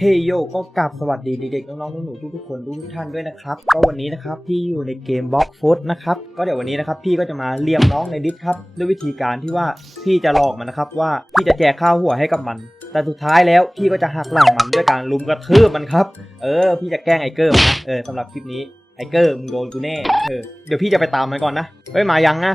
เฮยโยก็กลับสวัสดีเด็กๆน้องๆหนูๆทุกๆคนทุกๆท่านด้วยนะครับ ก็วันนี้นะครับพี่อยู่ในเกมบล็อกฟุตนะครับก็เดี๋ยววันนี้นะครับพี่ก็จะมาเรียมน้องในดิสครับด้วยวิธีการที่ว่าพี่จะหลอกมันนะครับว่าพี่จะแจกข้าวหัวให้กับมัน แต่สุดท้ายแล้วพี่ก็จะหักหลังมันด้วยการลุมกระทืบมันครับเออ พี่จะแกล้งไอเกอร์มันนะเออสำหรับคลิปนี้ไอเกอร์มึงโดนกูแน่เออเดี๋ยวพี่จะไปตามมันก่อนนะเฮ้ยมายังนะ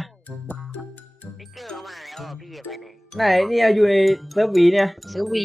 สติ๊กเกอร์เข้ามาแล้วอะพี่ไปไหนไหนเนี่ยอยู่ในเซิร์ฟวีเนี่ยซื้อวี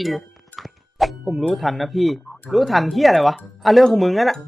ผมรู้ทันนะพี่ รู้ทันเฮียอะไรวะอะเรื่องของมึงงั้นอะ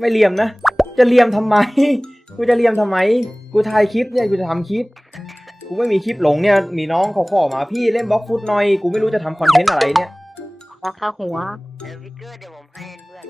ไม่เลียมนะ จะเลียมทำไม กูจะเลียมทำไม กูถ่ายคลิปเนี่ย กูจะทำคลิป กูไม่มีคลิปหลงเนี่ย มีน้องเขาขอมา พี่เล่นบล็อกฟุตหน่อย กูไม่รู้จะทำคอนเทนต์อะไรเนี่ยราคาหัวเออสติ๊กเกอร์เดี๋ยวผมให้เพื่อน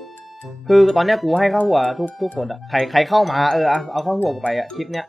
คือตอนเนี้ยกูให้เข้าหัวทุกทุกคนอะใครใครเข้ามาเออเอาเอาเข้าหัวกูไปอะคลิปเนี้ย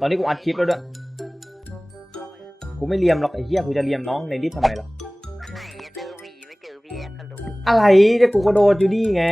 ตอนนี้กูอัดคลิปแล้วด้วย กูไม่เลียมหรอกไอ้เหี้ยกูจะเลียมน้องในดิสทำไมล่ะ อคกันลูกอะไรเนี่ยกูกระโดดอยู่ดีไง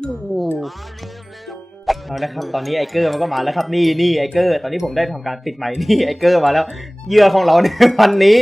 โอ้โหอ๋อลืมลืมเอาละครับตอนนี้ไอเกอร์มันก็มาแล้วครับนี่นี่ไอเกอร์ ตอนนี้ผมได้ทำการปิดไมค์นี่ไอเกอร์มาแล้วเหยื่อของเราในวันนี้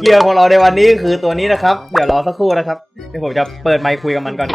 เหยื่อของเราในวันนี้คือตัวนี้นะครับ เดี๋ยวรอสักครู่นะครับเดี๋ยวผมจะเปิดไมค์คุยกับมันก่อน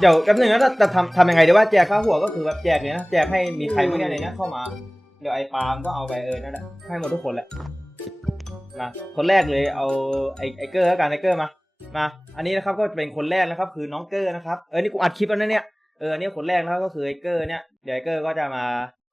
เดี๋ยวแป๊บหนึงนะจะจะทำทำยังไงดีว่าแจกข้าวหัวก็คือแบบแจกเลยนะแจกให้มีใครเมื่อกี้ในเนี้ยเข้ามา เดี๋ยวไอปาล์มก็เอาไปเออนั่นแหละให้หมดทุกคนแหละมาคนแรกเลยเอาไอไอเกอร์แล้วกันไอเกอร์มา มา อันนี้นะครับก็จะเป็นคนแรกนะครับ คือน้องเกอร์นะครับเออนี่กูอัดคลิปแล้วนะเนี่ยเออเนี่ยคนแรกนะครับก็คือไอเกอร์เนี่ยเดี๋ยวไอเกอร์ก็จะมา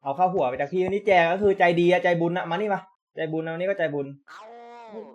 เอาข้าวหัวไปจากพี่นี่แจกก็คือใจดีอะใจบุญอะมานี่มาใจบุญนะวันนี้ก็ใจบุญเอา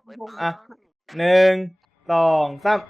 ไปอะหนึ่งสองสาม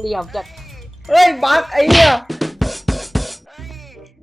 เหลี่ยมจากเฮ้ยบักไอ้เนี่ย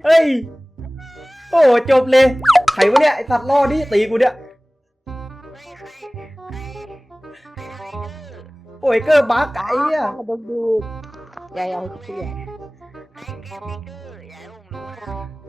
เฮ้ย โอ้จบเลยไขวะเนี่ยไอสัตว์ล่อดิตีกูเนี่ยโอ้ยเกอร์บักไอ้เนี่ยดูดูยายเอาเสีย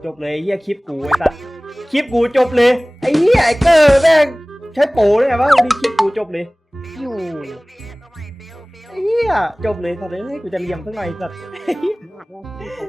จบเลยเฮียคลิปกูไอ้สัตว์คลิปกูจบเลยไอ้เฮียไอ้เกอร์แม่งใช้โปรเลยไงวะวันนี้คลิปกูจบเลยอยู่ เฮียจบเลยสัตว์เอ้ยกูจะเลียมสักหน่อยสัตว์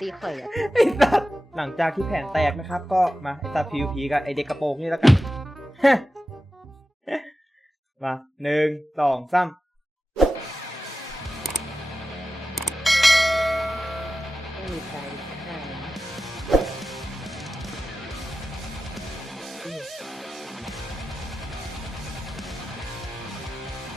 ตีเขยอะไอ้สัตว์หลังจากที่แผนแตกนะครับ ก็มาไอ้ตาพีพีกับไอเด็กกระโปรงนี่แล้วกัน มาหนึ่งสองสามไม่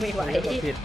ไม่ไหวกดผิด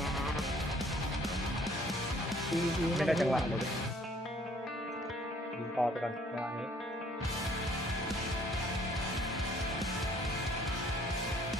ยาไม่ได้จังหวะเลยยิงคอไปก่อนจังหวะนี้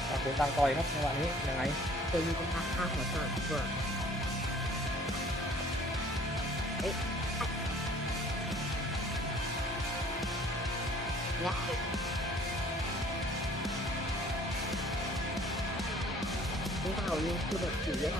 ต่างคนต่างต่อยครับจังหวะนี้ยังไงเคยมีคนทักฆ่าหัวสอนตัวเอ๊ะ เนี่ยนี่เรายิงคือแบบผีอะ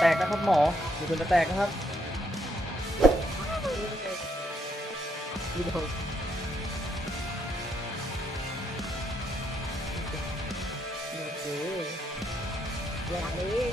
แตกนะครับหมอมีคนจะแตกนะครับวิดีโอโอเคอย่างนี้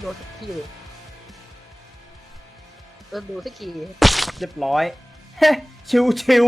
โดนสักทีเลยเออดูสักทีเรียบร้อย ชิวชิว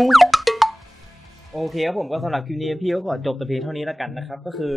โอเคครับผมก็สำหรับคลิปนี้พี่ก็ขอจบแต่เพียงเท่านี้แล้วกันนะครับ ก็คือ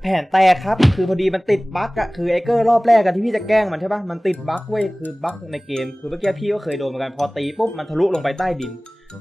แผนแตกครับ คือพอดีมันติดบั๊กอะคือไอเกอร์รอบแรกกันที่พี่จะแกล้งมันใช่ปะมันติดบั๊กเว้ยคือบั๊กในเกม คือเมื่อกี้พี่ก็เคยโดนเหมือนกันพอตีปุ๊บมันทะลุลงไปใต้ดิน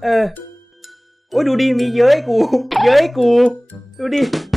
เออโอ้ยดูดิมีเย้ยกู เย้ยกู ดูดิมี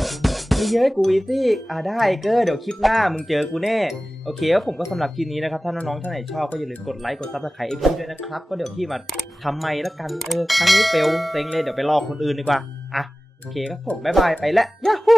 เยอะกูอีซี่อ่าได้ไอเกอร์เดี๋ยวคลิปหน้ามึงเจอกูแน่โอเคครับผมก็สำหรับคลิปนี้นะครับถ้าน้องๆท่านไหนชอบก็อย่าลืมกดไลค์กดซับสไครต์ไอพี่ด้วยนะครับก็เดี๋ยวพี่มาทำใหม่ละกันเออครั้งนี้เฟลเซ็งเลยเดี๋ยวไปลอกคนอื่นดีกว่าอะโอเคครับผมบ๊ายบายไปแล้วยาฮู